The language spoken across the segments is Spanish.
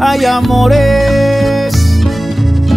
Hay amores,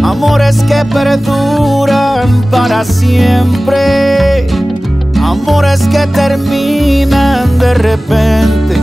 amores que perduran para siempre, amores que terminan de repente,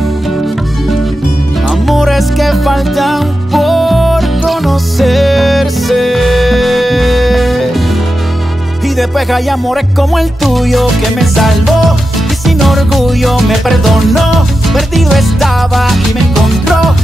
amores que faltan por conocerse. Y después hay amores como el tuyo que me salvó y sin orgullo me perdonó. Perdido estaba y me encontró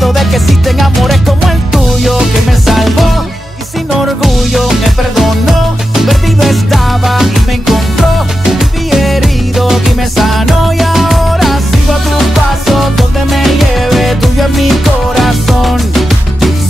a sin de que existen amores como el tuyo que me salvó y sin orgullo me perdonó. Perdido estaba y me encontró. Viví herido y me sanó y ahora sigo tus pasos donde me lleve tuyo en mi corazón.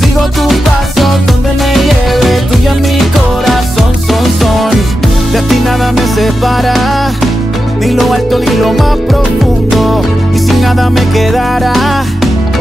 Sigo tus pasos donde me lleve, tuyo en mi corazón son, son. De ti nada me separa, ni lo alto ni lo más profundo. Y si nada me quedará,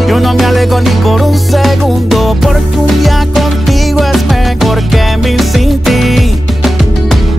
yo no me alego ni por un segundo. Porque un día contigo es mejor que mil sin ti.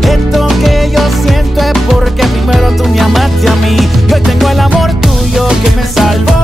Esto que yo siento es porque primero tú me amaste a mí. Y hoy tengo el amor tuyo que me salvó.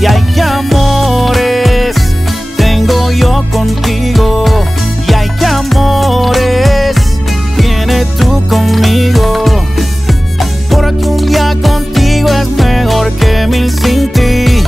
Y hay que amores, tengo yo contigo. Y hay que amores, tienes tú conmigo. Porque un día contigo es mejor que mil sin ti.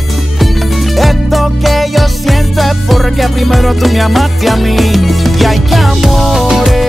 Esto que yo siento es porque primero tú me amaste a mí. Y hay que amores,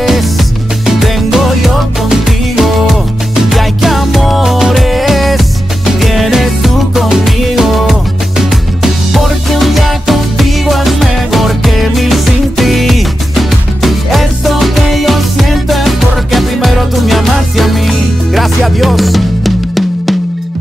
tú me amaste a mí. Gracias a Dios.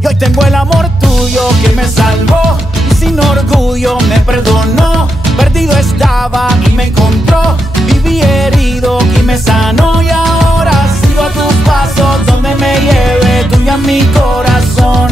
Y hoy tengo el amor tuyo que me salvó y sin orgullo me perdonó. Perdido estaba y me encontró. Viví herido y me sanó y ahora sigo tus pasos donde me lleve tuya mi corazón.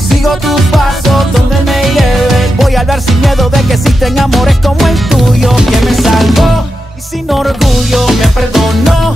Sigo tus pasos donde me lleve. Voy a hablar sin miedo de que existen amores como el tuyo que me salvó y sin orgullo me perdonó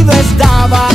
vivo estaba